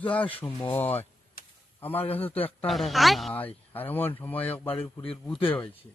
পূজার সময়। আমার কাছে তো একটা টাকা নাই। আর এমন সময় এক বাড়ির পুরীর বুতে হয়েছে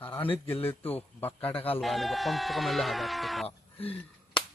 তারানিত গেলে তো বাক্কা টাকা লোয়া নেবে কমসে কম এলে হাজার টাকা।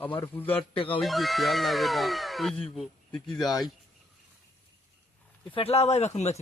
আমার পূজার টাকা ওই যে খেয়াল লাগে না ওই জীব দেখি যাই ফেটলা ভাই বেখন বাঁচি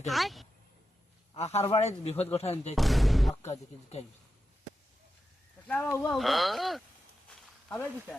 আখার বারে বিপদ গঠা আনতে আক্কা দেখি কাই ফেটলা বাবু বাবু আবে দিতা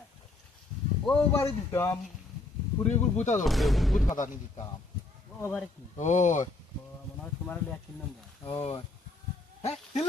ও বাড়ি দিতাম পুরি গুল ভূতা ধরতে ভূত কথা নি দিতাম ওভারে কি? কি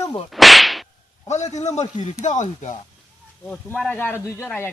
ও তোমার দুইজন আয়া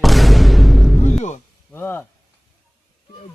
দুইজন? হ্যাঁ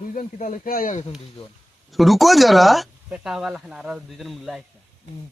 দুইজন কিটা লেখা আয়া গেছেন দুইজন? রুকো যারা। পেটা वाला খানারা দুইজন মুল্লা আইছে।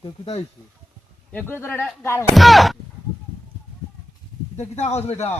তো কিটা আইছে? এগুলো তোরা গাড় কিটা কিটা কথা বেটা?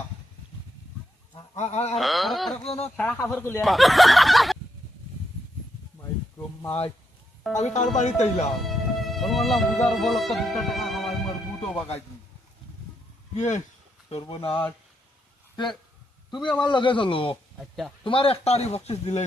তুমি আমার লগে চলো আচ্ছা তোমার একটা আরি বক্সিস দিলে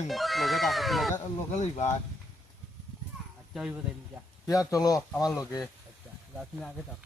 লগে লগে আচ্ছা চলো আমার লগে আচ্ছা আগে যাও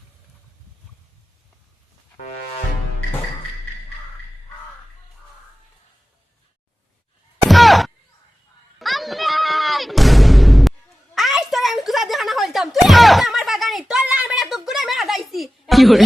কি হরে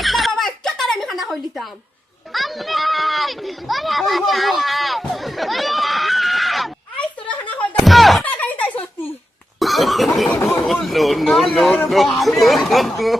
একটা বাবা কত আমি খানা হইলিতাম No, no, no, হইতাম